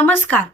नमस्कार.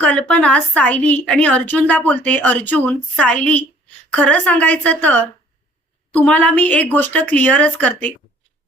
कल्पना सायली आणि अर्जुनला बोलते अर्जुन सायली खरं सांगायचं तर तुम्हाला मी एक गोष्ट क्लिअरच करते.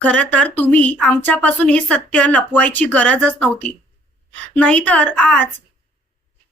खरं तर तुम्ही आमच्यापासून हे सत्य लपवायची गरजच नव्हती. नाहीतर आज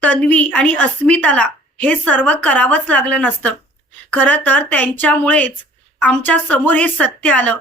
तन्वी आणि अस्मिताला हे सर्व करावंच लागलं नसतं. खरं तर त्यांच्यामुळेच आमच्यासमोर हे सत्य आलं.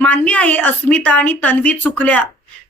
मान्य आहे अस्मिता आणि तन्वी चुकल्या.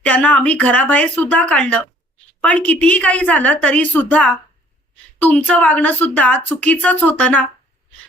त्यांना आम्ही घराबाहेर सुद्धा काढलं. पण कितीही काही झालं तरी सुद्धा तुमचं वागणं सुद्धा चुकीचंच होतं ना?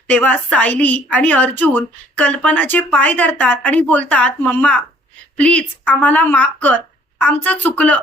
तेव्हा सायली आणि अर्जुन कल्पनाचे पाय धरतात आणि बोलतात मम्मा प्लीज आम्हाला माफ कर. आमचं चुकलं.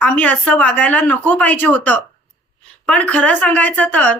आम्ही असं वागायला नको पाहिजे होतं. पण खरं सांगायचं तर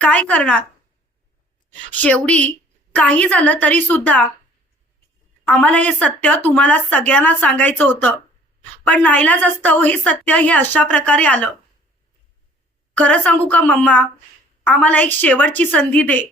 काय करणार? शेवटी काही झालं तरी सुद्धा आम्हाला हे सत्य तुम्हाला सगळ्यांना सांगायचं होतं. पण नाईलाज असतं हे सत्य हे अशा प्रकारे आलं. खरं सांगू का मम्मा? आम्हाला एक शेवटची संधी दे.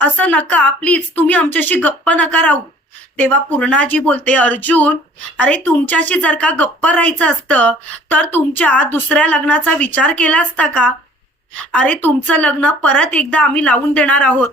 असं नका प्लीज तुम्ही आमच्याशी गप्प नका राहू. तेव्हा पूर्णाजी बोलते अर्जुन अरे तुमच्याशी जर का गप्प राहायचं असतं तर तुमच्या दुसऱ्या लग्नाचा विचार केला असता का? अरे तुमचं लग्न परत एकदा आम्ही लावून देणार आहोत.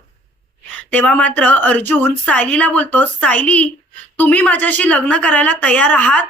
तेव्हा मात्र अर्जुन सायलीला बोलतो सायली तुम्ही माझ्याशी लग्न करायला तयार आहात?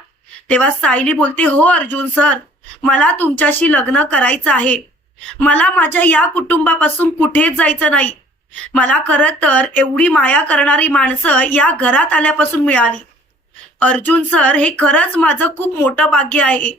तेव्हा सायली बोलते हो अर्जुन सर मला तुमच्याशी लग्न करायचं आहे. मला माझ्या या कुटुंबापासून कुठेच जायचं नाही. मला खरं तर एवढी माया करणारी माणसं या घरात आल्यापासून मिळाली. अर्जुन सर हे खरंच माझं खूप मोठं भाग्य आहे.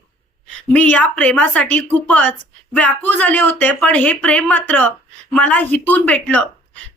मी या प्रेमासाठी खूपच व्याकुळ झाले होते पण हे प्रेम मात्र मला हितून भेटलं.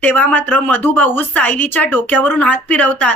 तेव्हा मात्र मधुभाऊ सायलीच्या डोक्यावरून हात फिरवतात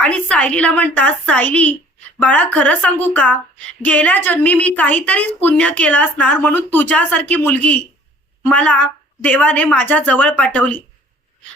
आणि सायलीला म्हणतात सायली बाळा खरं सांगू का? गेल्या जन्मी मी काहीतरी पुण्य केलं असणार म्हणून तुझ्यासारखी मुलगी मला देवाने माझ्या जवळ पाठवली.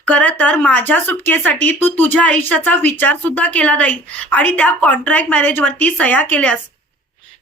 खरं तर माझ्या सुटकेसाठी तू तुझ्या आयुष्याचा विचार सुद्धा केला नाही आणि त्या कॉन्ट्रॅक्ट मॅरेजवरती सह्या केल्यास.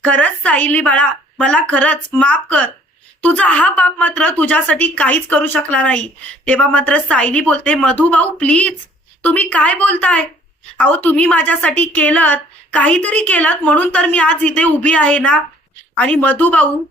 खरंच साईली बाळा मला खरंच माफ कर. तुझा हा बाप मात्र तुझ्यासाठी काहीच करू शकला नाही. तेव्हा मात्र सायली बोलते मधुभाऊ प्लीज तुम्ही काय बोलताय? अहो तुम्ही माझ्यासाठी केलं काहीतरी केलं म्हणून तर मी आज इथे उभी आहे ना. आणि मधुभाऊ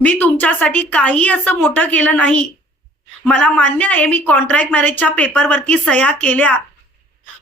मी तुमच्यासाठी काही असं मोठं केलं नाही. मला मान्य आहे मी कॉन्ट्रॅक्ट मॅरेजच्या पेपरवरती सह्या केल्या.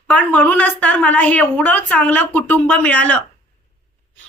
पण म्हणूनच तर मला हे एवढं चांगलं कुटुंब मिळालं.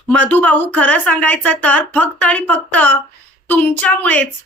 मधुभाऊ खरं सांगायचं तर फक्त आणि फक्त तुमच्यामुळेच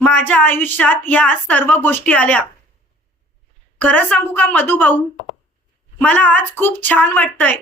माझ्या आयुष्यात या सर्व गोष्टी आल्या. खरं सांगू का मधुभाऊ मला आज खूप छान वाटतंय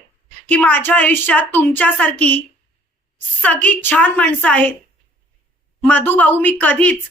की माझ्या आयुष्यात तुमच्यासारखी सगळी छान माणसं आहेत. मधुभाऊ मी कधीच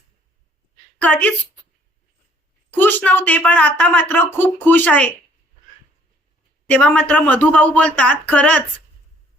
कधीच खुश नव्हते पण आता मात्र खूप खुश आहे. तेव्हा मात्र मधुभाऊ बोलतात खरंच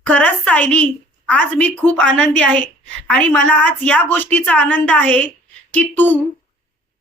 खरंच सायली आज मी खूप आनंदी आहे. आणि मला आज या गोष्टीचा आनंद आहे की तू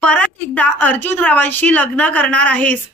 परत एकदा अर्जुन रावांशी लग्न करणार आहेस.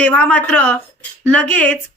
तेव्हा मात्र लगेच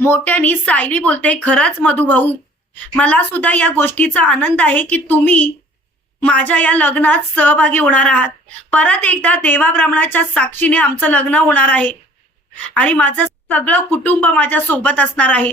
मोठ्यानी सायली बोलते खरंच मधुभाऊ मला सुद्धा या गोष्टीचा आनंद आहे की तुम्ही माझ्या या लग्नात सहभागी होणार आहात. परत एकदा देवा ब्राह्मणाच्या साक्षीने आमचं लग्न होणार आहे आणि माझं सगळं कुटुंब माझ्या सोबत असणार आहे.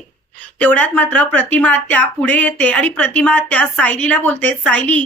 तेवढ्यात मात्र प्रतिमा त्या पुढे येते आणि प्रतिमा त्या सायलीला बोलते सायली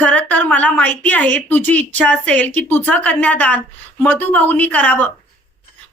खरं तर मला माहिती आहे तुझी इच्छा असेल की तुझं कन्यादान मधुभाऊनी करावं.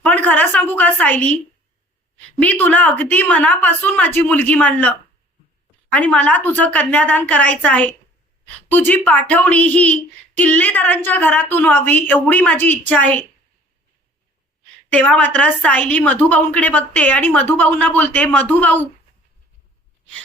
पण खरं सांगू का सायली? मी तुला अगदी मनापासून माझी मुलगी मानलं. आणि मला तुझं कन्यादान करायचं आहे. तुझी पाठवणी ही किल्लेदारांच्या घरातून व्हावी एवढी माझी इच्छा आहे. तेव्हा मात्र सायली मधुभाऊंकडे बघते आणि मधुभाऊंना बोलते मधुभाऊ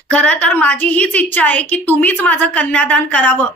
खरं तर माझी हीच इच्छा आहे की तुम्हीच माझं कन्यादान करावं.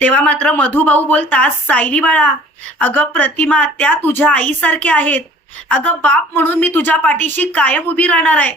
तेव्हा मात्र मधुभाऊ बोलतात सायली बाळा अगं प्रतिमा त्या तुझ्या आईसारख्या आहेत. अगं बाप म्हणून मी तुझ्या पाठीशी कायम उभी राहणार आहे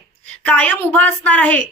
कायम उभा असणार आहे.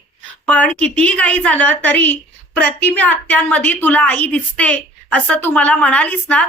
पण कितीही काही झालं तरी प्रतिमा हत्यांमध्ये तुला आई दिसते असं तू मला म्हणालीस ना?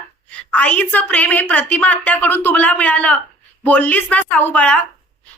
आईचं प्रेम हे प्रतिमा हत्याकडून तुम्हाला मिळालं. बोललीस ना साऊ बाळा?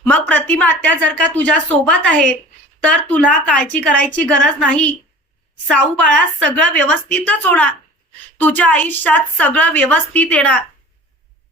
मग प्रतिमा हत्या जर का तुझ्या सोबत आहेत तर तुला काळजी करायची गरज नाही. साऊ बाळा सगळं व्यवस्थितच होणार. तुझ्या आयुष्यात सगळं व्यवस्थित येणार.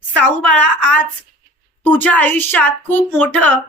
साऊ बाळा आज तुझ्या आयुष्यात खूप मोठं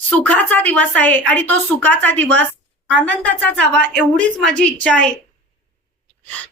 सुखाचा दिवस आहे आणि तो सुखाचा दिवस आनंदाचा जावा एवढीच माझी इच्छा आहे.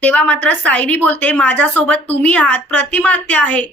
तेव्हा मात्र सायली बोलते माझ्यासोबत तुम्ही आहात. प्रतिमहत्या आहे.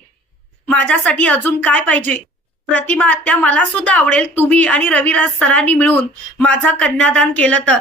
माझ्यासाठी अजून काय पाहिजे? प्रतिमा हत्या मला सुद्धा आवडेल. तुम्ही आणि रविराज सरांनी मिळून माझा कन्यादान केलं तर.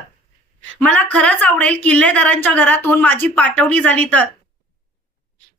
मला खरंच आवडेल किल्लेदारांच्या घरातून माझी पाठवणी झाली तर.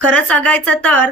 खरं सांगायचं तर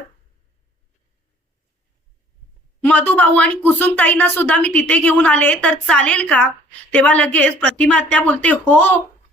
मधुभाऊ आणि कुसुमताईंना सुद्धा मी तिथे घेऊन आले तर चालेल का? तेव्हा लगेच प्रतिमात्या बोलते हो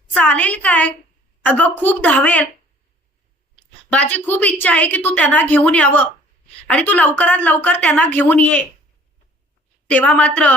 चालेल काय? अगं खूप धावेल. माझी खूप इच्छा आहे की तू त्यांना घेऊन यावं आणि तू लवकरात लवकर त्यांना घेऊन ये. तेव्हा मात्र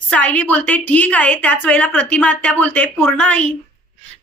सायली बोलते ठीक आहे. त्याच वेळेला प्रतिमा आत्या बोलते पूर्ण आई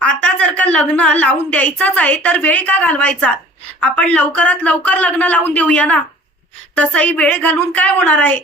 आता जर का लग्न लावून द्यायचाच आहे तर वेळ का घालवायचा? आपण लवकरात लवकर लग्न लावून देऊया ना. तसंही वेळ घालून काय होणार आहे?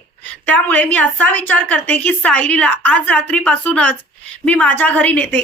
त्यामुळे मी असा विचार करते की सायलीला आज रात्रीपासूनच मी माझ्या घरी नेते.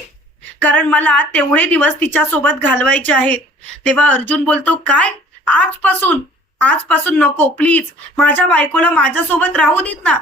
कारण मला तेवढे दिवस तिच्या सोबत घालवायचे आहेत. तेव्हा अर्जुन बोलतो काय? आजपासून? आजपासून नको प्लीज. माझ्या बायकोला माझ्यासोबत राहू देत ना.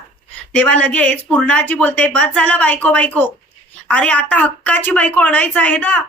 तेव्हा लगेच पूर्णाजी बोलते बस झालं बायको बायको. अरे आता हक्काची बायको आणायचं आहे ना?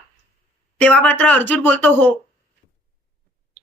तेव्हा मात्र अर्जुन बोलतो हो.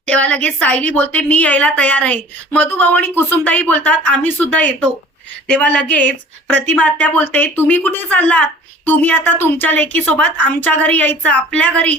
तेव्हा लगेच सायली बोलते मी यायला तयार आहे. मधुभाऊ आणि कुसुमताई बोलतात आम्ही सुद्धा येतो. तेव्हा लगेच प्रतिमा आत्या बोलते तुम्ही कुठे चाललात? तुम्ही आता तुमच्या लेकीसोबत आमच्या घरी यायचं आपल्या घरी.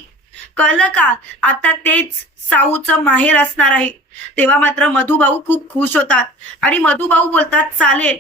कळलं का? आता तेच साऊचं माहेर असणार आहे. तेव्हा मात्र मधुभाऊ खूप खुश होतात आणि मधुभाऊ बोलतात चालेल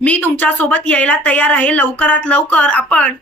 मी तुमच्यासोबत यायला तयार आहे. लवकरात लवकर आपण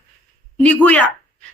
निघूया.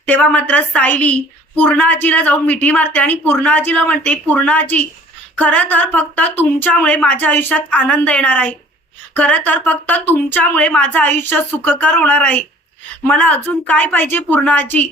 तेव्हा मात्र सायली पूर्णाजीला जाऊन मिठी मारते आणि पूर्णाजीला म्हणते पूर्णाजी खरं तर फक्त तुमच्यामुळे माझ्या आयुष्यात आनंद येणार आहे. खरं तर फक्त तुमच्यामुळे माझं आयुष्य सुखकर होणार आहे. मला अजून काय पाहिजे पूर्णाजी?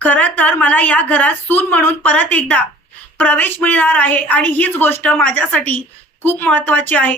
खरं तर मला या घरात सून म्हणून परत एकदा प्रवेश मिळणार आहे आणि हीच गोष्ट माझ्यासाठी खूप महत्वाची आहे.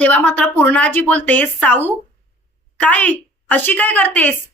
तेव्हा मात्र पूर्णाजी बोलते साऊ काय? अशी काय करतेस?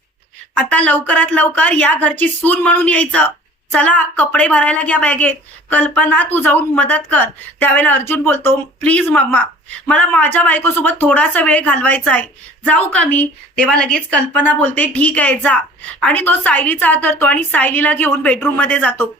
आता लवकरात लवकर या घरची सून म्हणून यायचं. चला कपडे भरायला घ्या बॅगेत कल्पना तू जाऊन मदत कर. त्यावेळेला अर्जुन बोलतो प्लीज मम्मा मला माझ्या बायकोसोबत थोडासा वेळ घालवायचा आहे. जाऊ का मी? तेव्हा लगेच कल्पना बोलते ठीक आहे जा. आणि तो सायलीचा हात धरतो आणि सायलीला घेऊन बेडरूममध्ये जातो.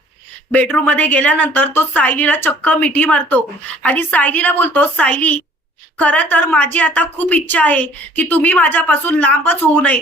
बेडरूममध्ये गेल्यानंतर तो सायलीला चक्क मिठी मारतो आणि सायलीला बोलतो सायली खरं तर माझी आता खूप इच्छा आहे की तुम्ही माझ्यापासून लांबच होऊ नये.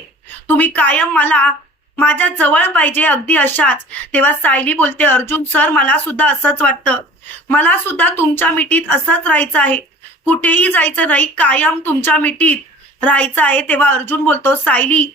तुम्ही कायम मला माझ्या जवळ पाहिजे अगदी अशाच. तेव्हा सायली बोलते अर्जुन सर मला सुद्धा असंच वाटतं. मला सुद्धा तुमच्या मिठीत असंच राहायचं आहे. कुठेही जायचं नाही कायम तुमच्या मिठीत राहायचं आहे. तेव्हा अर्जुन बोलतो सायली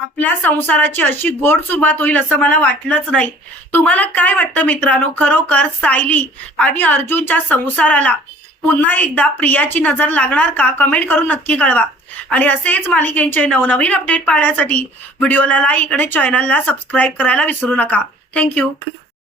आपल्या संसाराची अशी गोड सुरुवात होईल असं मला वाटलंच नाही. तुम्हाला काय वाटतं मित्रांनो? खरोखर सायली आणि अर्जुनच्या संसाराला पुन्हा एकदा प्रियाची नजर लागणार का? कमेंट करून नक्की कळवा. आणि असेच मालिकेंचे नवनवीन अपडेट पाहण्यासाठी व्हिडिओला लाईक आणि चॅनलला सबस्क्राईब करायला विसरू नका. थँक्यू